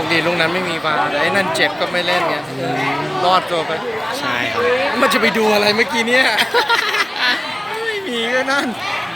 คดีลูกนั้นไม่มีวาแต่ไอ้นั่นเจ็บก็ไม่เล่นไงรอดตัวไป ใช่ครับมันจะไปดูอะไรเมื่อกี้เนี่ย ไม่มีก็นั่น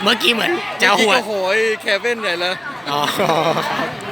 เมื่อกี้เหมือนจะหัวเมื่อกี้ก็โหยเควินใหญ่เลยอ๋อ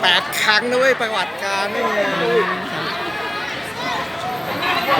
แปดครั้งนะเว้ยประวัติการไม่มี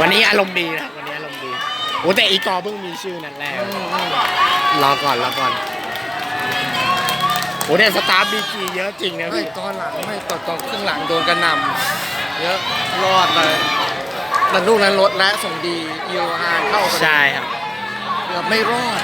วันนี้อารมณ์ดีนะวันนี้อารมณ์ดีโอ้แต่อีกอเพิ่งมีชื่อนั่นแรกรอก่อนรอก่อน โอ้แต่สตาร์บีจีเยอะจริงนะไม่พี่ตอนหลังไม่ตอนตอนครึ่งหลังโดนกระหน่ำเยอะรอดเลยแต่ลูกนั้นลดและส่งดีอีโรฮานเข้าไปใช่ครับ เกือบไม่รอด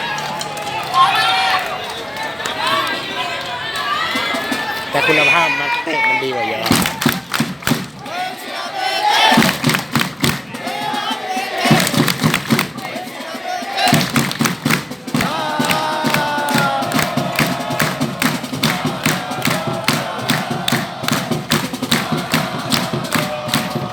แต่คุณภาพนักเตะมันดีกว่าเยอะ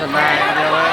ชูชนะอย่างเดียวเลย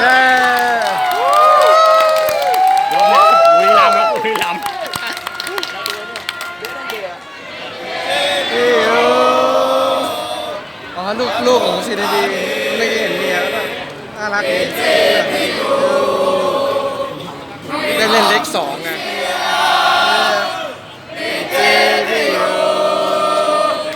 เย้ บุรีรัมย์ครับบุรีรัมย์ พี่โออ๋อ ลูกลูกของซีดีดีไม่เห็นเมียก็น่ารักดีได้เล่นเล็กสองไง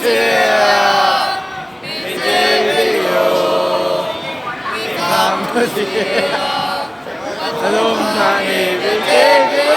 เสียวิทยุทำเสียอารมณ์ธานีวิทยุ